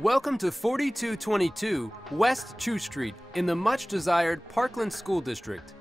Welcome to 4222 West Chew Street in the much desired Parkland School District.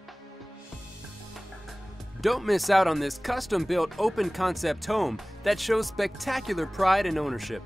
Don't miss out on this custom built open concept home that shows spectacular pride and ownership.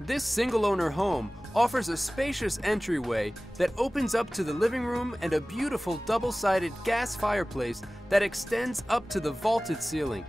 This single owner home offers a spacious entryway that opens up to the living room and a beautiful double sided gas fireplace that extends up to the vaulted ceiling.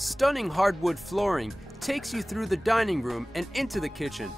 Stunning hardwood flooring takes you through the dining room and into the kitchen.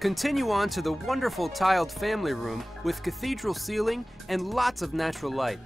Continue on to the wonderful tiled family room with cathedral ceiling and lots of natural light.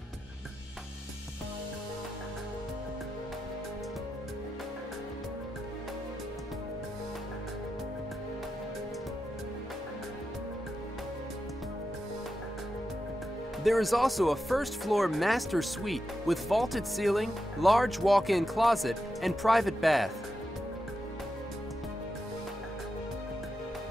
There is also a first floor master suite with vaulted ceiling, large walk-in closet, and private bath.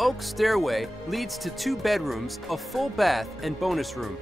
Oak stairway leads to two bedrooms, a full bath, and bonus room.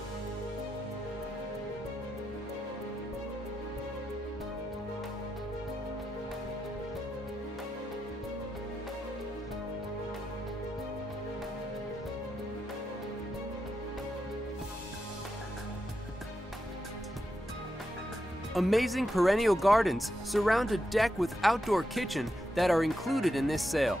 Amazing perennial gardens surround a deck with outdoor kitchen that are included in this sale.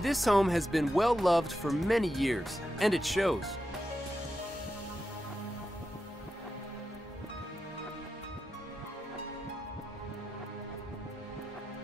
This home has been well loved for many years, and it shows.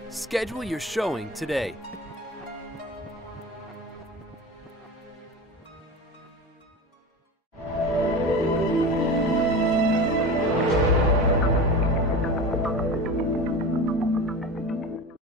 Schedule your showing today.